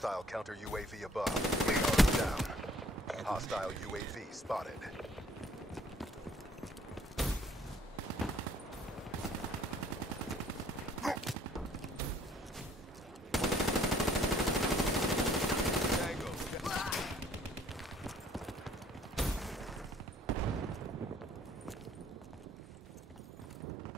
Hostile counter UAV above. AO down. Hostile UAV spotted.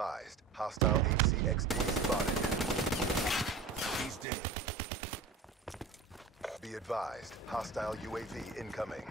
Advised. Hostile HCXD spotted. He's dead. Be advised. Hostile UAV incoming.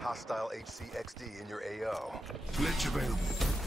Hostile HCXD in your AO. Glitch available.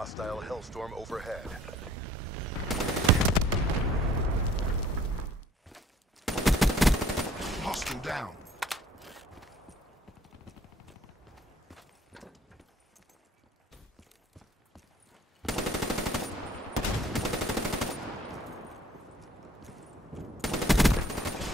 Hostile Hellstorm overhead. Hostile down.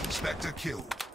Spectre killed.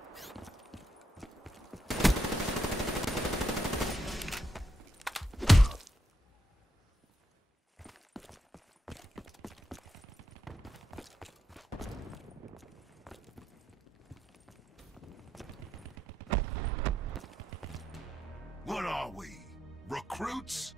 Recruits?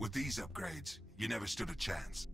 With these upgrades, you never stood a chance.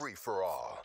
Free for all.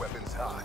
Weapons hot.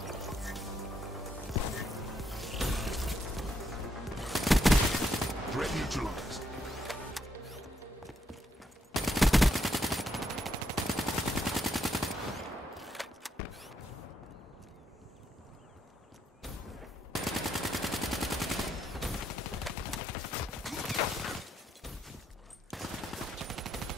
Threat neutralized.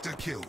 Spectre killed.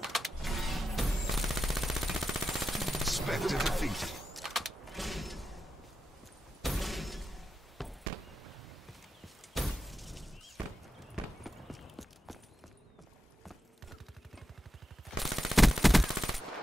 Spectre defeated.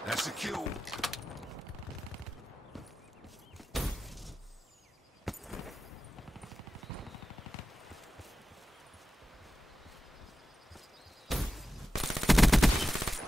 That's a kill.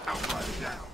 Outrider down.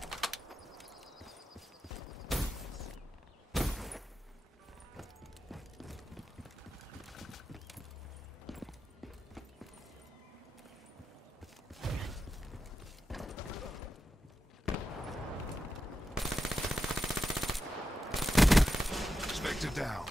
Spectre down.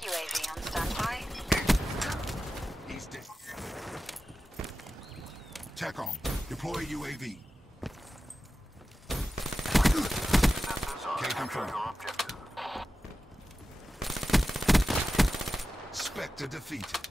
UAV on standby. He's dead. TACOM, deploy UAV. K confirmed. Spectre defeated.